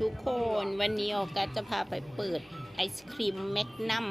ทุกคนวันนี้ออกัสจะพาไปเปิดไอศครีมแมกนัม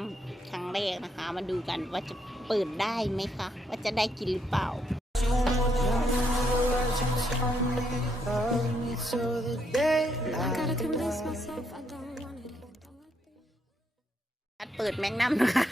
ครั้งแรกนะคะ มาดูกันว่าจะเปิดได้ไหมคะ ว่าจะได้กินหรือเปล่าเปิดแมกนัมนะคะ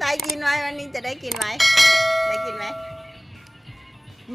ได้กินไหมวันนี้จะได้กินไหมได้กินไหม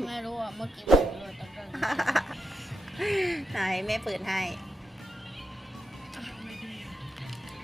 ไม่รู้อะเมื่อกี้ผมเลยตั้งแต่ไหนแม่เปิดให้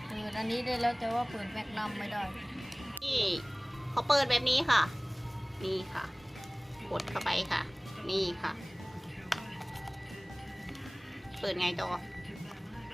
เปิดอันนี้ได้แล้วแต่ว่าเปิดแมกนัมไม่ได้ นี่เขาเปิดแบบนี้ค่ะ นี่ค่ะ กดเข้าไปค่ะ นี่ค่ะ เปิดไงต่อ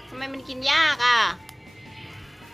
ทำไมมันกินยากอะ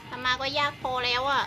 ทำมาก็ยากพอแล้วอะ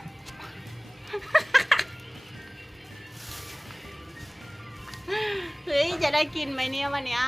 จะได้กินไหมเนี่ยวันเนี้ย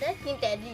ได้กินแต่ดิ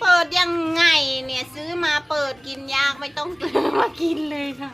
เปิดยังไงเนี่ยซื้อมาเปิดกินยากไม่ต้องซื้อมากินเลยค่ะ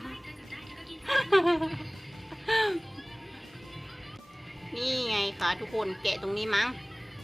นี่ไงคะทุกคนแกะตรงนี้มั้ง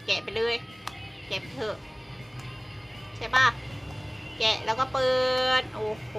แกะไปเลย แกะเถอะ ใช่ปะ แกะแล้วก็เปิด โอ้โห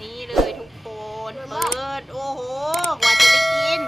นี่เลยทุกคน เปิด โอ้โห กว่าจะได้กิน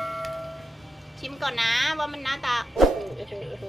ชิมก่อนนะว่ามันหน้าตา โอ้โหโอ้โหโอ้โห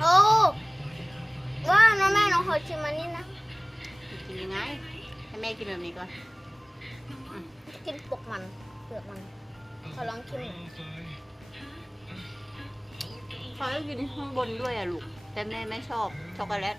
โอ้ว่าน้องแม่น้องขอชิมอันนี้นะ กินยังไง ให้แม่กินแบบนี้ก่อน กินปกมันเปลือกมันขอลองชิมหน่อยพอให้กินข้างบนด้วยอะลูก แต่แม่ไม่ชอบช็อกโกแลต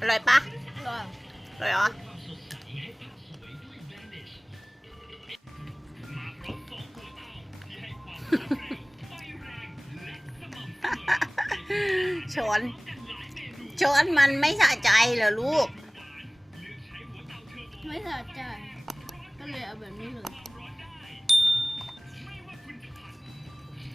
อร่อยปะอร่อยอร่อยเหรอช้อนช้อนมันไม่สะใจเหรอลูก ไม่สะใจ ก็เลยเอาแบบนี้เลย